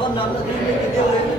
con nắm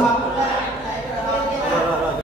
아,